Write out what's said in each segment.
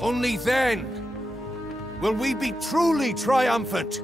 Only then will we be truly triumphant.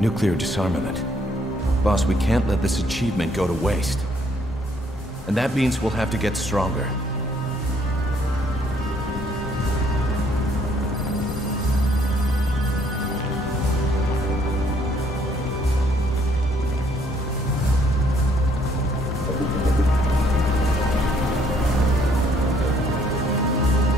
Nuclear disarmament. Boss, we can't let this achievement go to waste. And that means we'll have to get stronger.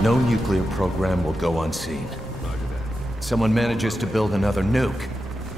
No nuclear program will go unseen. Someone manages to build another nuke.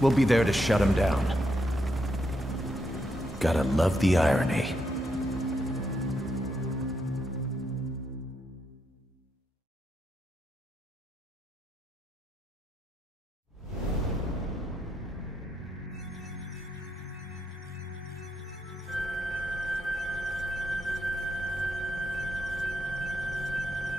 We'll be there to shut him down. Gotta love the irony.